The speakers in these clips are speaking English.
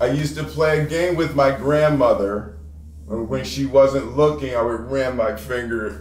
I used to play a game with my grandmother. And when she wasn't looking, I would ram my finger.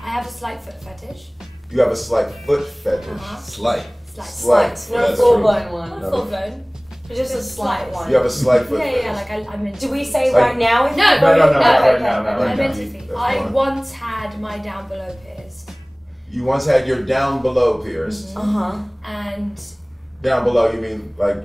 I have a slight foot fetish. You have a slight foot fetish. Uh-huh. Slight. Slight. Slight. Not a full true. blown one. Not full blown. But just a slight one. You have a slight foot Yeah, fetish. yeah, like I, I'm Do we say Like- right now? if No, you- No, no, no, No, not right okay, now, not okay. right I'm now. into feet. That's I fine. once had my down below pierced, You once had your down below pierced. Uh-huh. and Down below, you mean like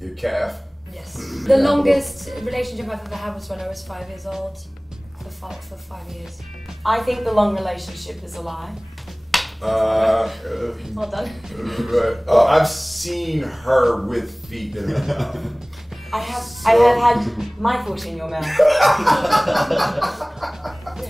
your calf? yes, the longest relationship I've ever had was when I was five years old, for five for five years. I think the long relationship is a lie. Uh, Well done. uh, uh, I've seen her with feet in her mouth. I have So- I have had my foot in your mouth.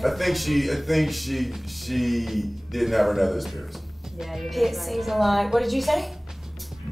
I think she, I think she, she didn't have her nethers pierced. Yeah, you're Piercings a lie. What did you say?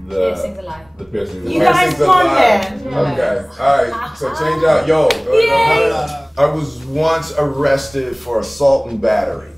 The Piercing's a lie. The piercing. You piercing's guys a won lie. then. Okay, alright, so change out, yo. uh, Yay! I was once arrested for assault and battery.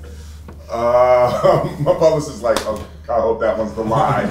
Uh, my publicist is like, oh, I hope that one's the lie.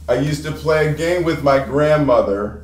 I hope that's- I used to play a game with my grandmother.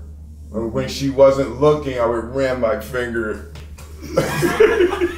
And when she wasn't looking, I would ram my finger.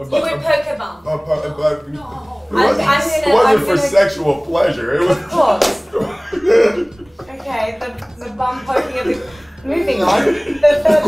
You would poke a. Uh, but- but- It No. wasn't, I'm it wasn't for gonna- sexual pleasure. It was. Of course. Okay, the, the bum poking of the. Moving on. The third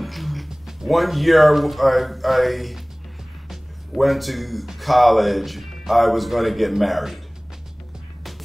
one. One year I, I went to college. I was going to get married.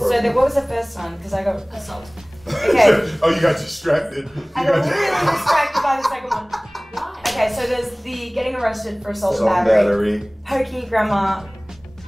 So then what was the first one? Because I got. Assault. Okay. oh, you got distracted. You I got got really distracted by the second one. Why? Okay, so there's the getting arrested for assault and Assault and battery, battery. poking grandma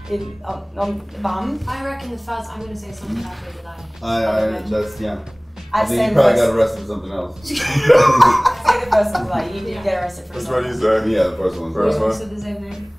in, on, on the bum. I reckon the first. I'm gonna say something about the lie. I, I, that's, yeah. I I think say you probably first, got arrested for something else. I say the first one's like you did Yeah. get arrested for Which assault. one you say? yeah, the first one. First We all one? said the same thing.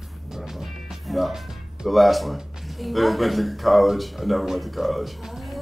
No, the last one. They went to college. I never went to college.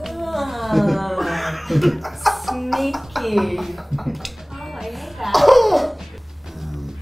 Ah, sneaky. Oh, I hate that. Um,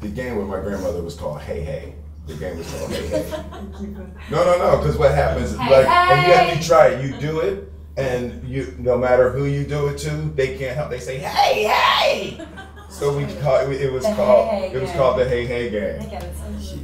The game with my grandmother was called Hey Hey. The game was called Hey Hey. No, no, no. Because what happens, is Hey, like, and you have to try it. You do it, and you, no matter who you do it to, they can't help. They say Hey Hey. So we call it. It was The called. Hey Hey it was game. called the Hey Hey game. Okay, that sounds Here.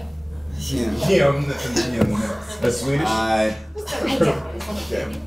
yeah. Him, him. That's Swedish. I,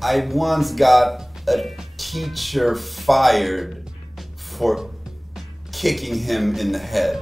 I once got a teacher fired for kicking him in the head.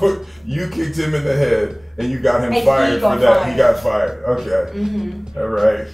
you kicked him in the head, and you got him And fired got for that. He got fired. Okay. Mm-hmm. All right.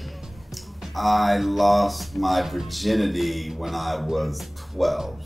I lost my virginity when I was 12.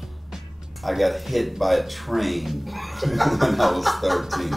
I got hit by a train when I was 13.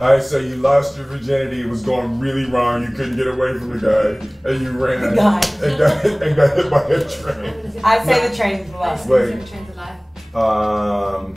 All right. So you lost your virginity. It was going really wrong. You couldn't get away from the guy, and you ran The guy. and got and got hit by a train. I say the train is the last. Wait. Wait. Train's alive. Um,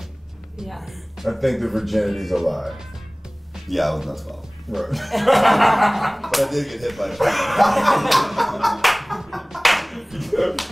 Yeah. I think the virginity's a lie. Yeah, I was not 12. Right. But I did get hit by a train.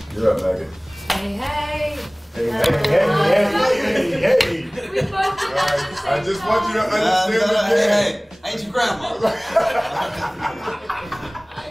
You're up, Maggie. Hey, hey. Hey, hey, hey, hey, hey, hey. We both did that at the same I just want you to time. Uh, understand the hey, game. hey, I ain't your grandma.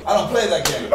I don't play that game.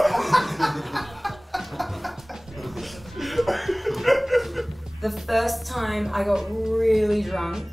The first time I got really drunk,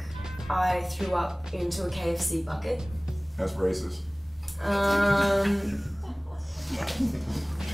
I threw up into a KFC bucket. That's racist. Um,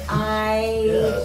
I, Yeah,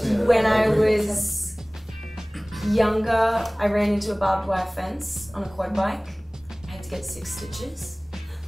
younger, I ran into a barbed wire fence on a quad bike. I had to get six stitches.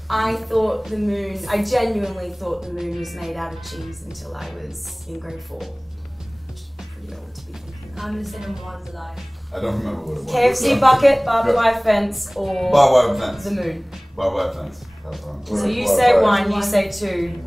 I thought the moon, I genuinely thought the moon was made out of cheese until I was in grade four. Pretty old to be thinking that. I'm gonna say number one's alive. I don't remember what it was. KFC bucket, barbed wire fence, or Barbed wire fence. the moon. Barbed wire fence. That's wrong. So you Barbed say wire. one, you say two.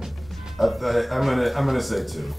I th- I'm gonna I'm gonna say two.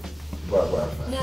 Barbed wire fence. No.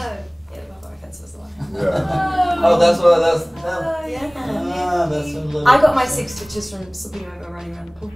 Yeah, barbed wire fence was the one. Yeah. Oh, that's what that's. Oh, yeah. Ah, that's a little. I got my six stitches from slipping over running around the pool.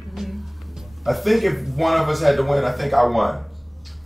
I think if one of us had to win, I think I won.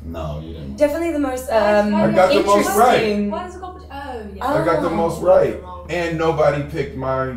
No, you didn't. Definitely the most um, I got the most right. Why does it go? Oh, yeah. Oh. I got the most right, and nobody picked my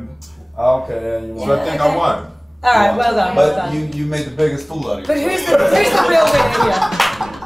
Okay, yeah, you So. I think I won. All right, well done, well But done. you, you made the biggest fool out of you But who's the who's the real winner here?